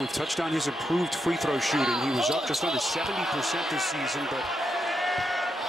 We've touched on his improved free throw shooting. He was up just under 70% this season, but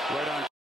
right on